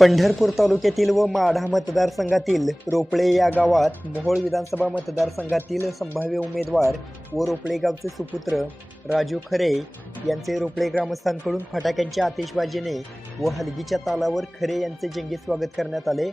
पंढरपूर तालुक्यातील व माढा मतदारसंघातील रोपळे या गावात मोहोळ विधानसभा मतदारसंघातील संभाव्य उमेदवार व रोपळे गावचे सुपुत्र राजू खरे यांचे रोपळे ग्रामस्थांकडून फटाक्यांच्या आतिषबाजीने व हलगीच्या तालावर खरे यांचे जंगी स्वागत करण्यात आले.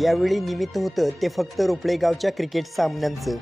यावेळी निमित्त होतं ते फक्त रोपळे गावच्या क्रिकेट सामन्यांचं.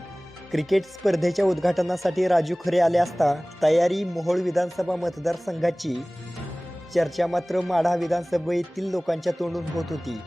क्रिकेट स्पर्धेच्या उद्घाटनासाठी राजू खरे आले असता तयारी मोहोळ विधानसभा मतदारसंघाची चर्चा मात्र माढा विधानसभेतील लोकांच्या तोंडून होत होती.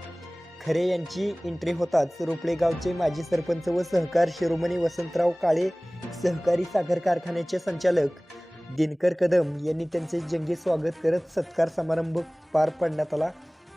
खरे यांची एंट्री होताच रोपळे गावचे माजी सरपंच व सहकार शिरोमणी वसंतराव काळे सहकारी साखर कारखान्याचे संचालक दिनकर कदम यांनी त्यांचे जंगी स्वागत करत सत्कार समारंभ पार पाडण्यात आला.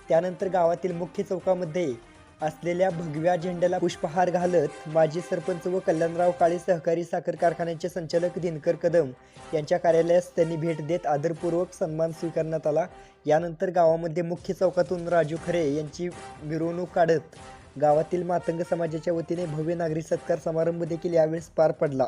त्यानंतर गावातील मुख्य चौकामध्ये असलेल्या भगव्या झेंड्याला पुष्पहार घालत माजी सरपंच व कल्याणराव काळे सहकारी साखर कारखान्याचे संचालक दिनकर कदम यांच्या कार्यालयास त्यांनी भेट देत आदरपूर्वक सन्मान स्वीकारण्यात आला. यानंतर गावामध्ये मुख्य चौकातून राजू खरे यांची मिरवणूक काढत गावातील मातंग समाजाच्या वतीने भव्य नागरी सत्कार समारंभ देखील यावेळेस पार पडला.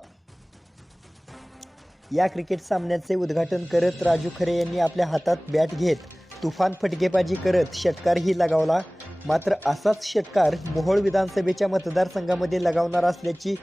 या क्रिकेट सामन्याचे उद्घाटन करत राजू खरे यांनी आपल्या हातात बॅट घेत तुफान फटकेबाजी करत षटकारही लगावला. मात्र असाच षटकार मोहोळ विधानसभेच्या मतदारसंघामध्ये लगावणार असल्याची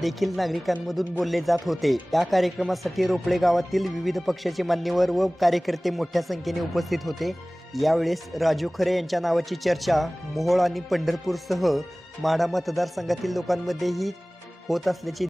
देखील नागरिकांमधून बोलले जात होते. या कार्यक्रमासाठी रोपळे गावातील विविध पक्षाचे मान्यवर व कार्यकर्ते मोठ्या संख्येने उपस्थित होते. यावेळेस राजू खरे यांच्या नावाची चर्चा मोहोळ आणि पंढरपूरसह माढा मतदारसंघातील लोकांमध्येही होत असल्याची